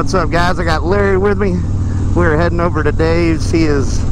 What's up guys? I got Larry with me. We're heading over to Dave's. He is,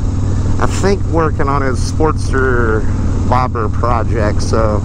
I think, working on his Sportster bobber project. So,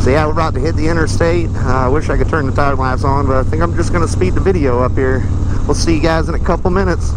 so yeah, we're about to hit the interstate. Uh, I wish I could turn the time lapse on, but I think I'm just going to speed the video up here. We'll see you guys in a couple minutes.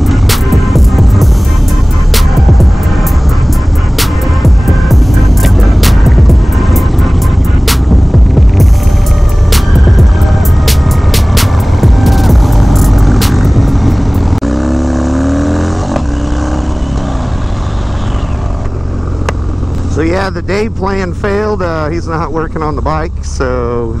So yeah, the day plan failed. Uh, he's not working on the bike, so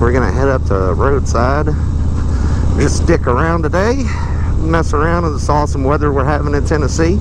we're gonna head up to roadside. Just stick around today, mess around with this awesome weather we're having in Tennessee.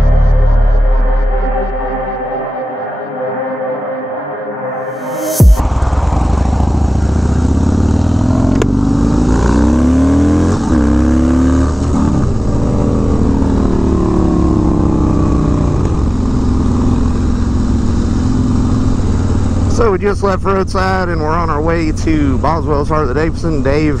We just left roadside and we're on our way to Boswell's Harley Davidson. Dave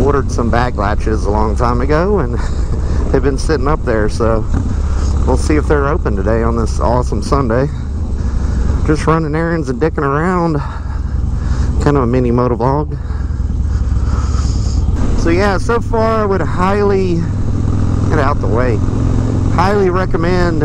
ordered some back latches a long time ago and they've been sitting up there so we'll see if they're open today on this awesome Sunday. Just running errands and dicking around. Kind of a mini moto vlog. So yeah, so far I would highly get out the way. Highly recommend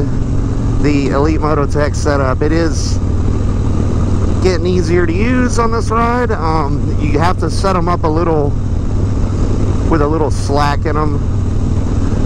the Elite Moto Tech setup. It is getting easier to use on this ride. Um, you have to set them up a little with a little slack in them.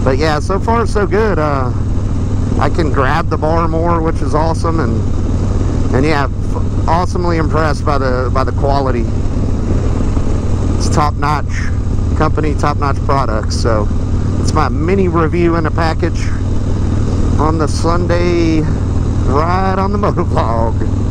But yeah, so far so good. Uh, I can grab the bar more, which is awesome, and and yeah, awesomely impressed by the by the quality. It's top notch company, top notch products. So it's my mini review in a package on the Sunday ride on the motovlog.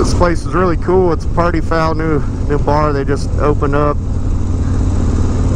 This place is really cool. It's a Party Fowl new new bar they just opened up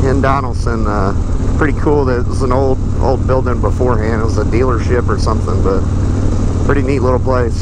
in Donelson. Uh, pretty cool. That it was an old old building beforehand. It was a dealership or something, but pretty neat little place.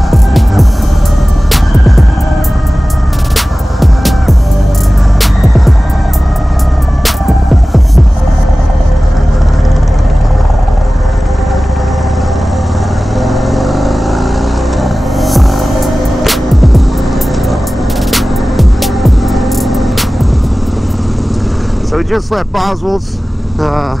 Just left Boswell's. Uh,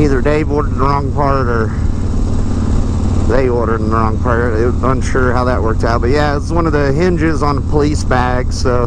either Dave ordered the wrong part or they ordered the wrong part. It, unsure how that worked out. But yeah, it's one of the hinges on the police bag. So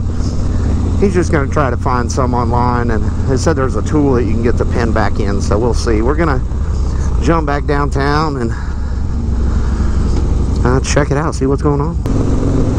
he's just going to try to find some online and they said there's a tool that you can get the pin back in so we'll see we're gonna jump back downtown and uh, check it out see what's going on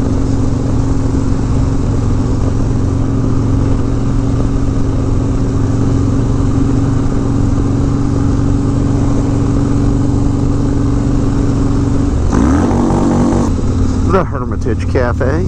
the Hermitage Cafe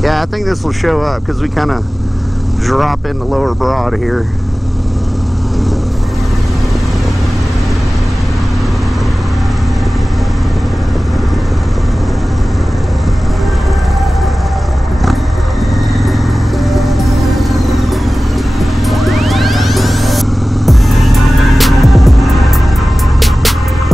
Yeah, I think this will show up because we kind of drop in the lower broad here.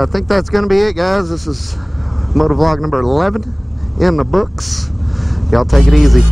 I think that's going to be it, guys. This is motovlog number 11 in the books. Y'all take it easy.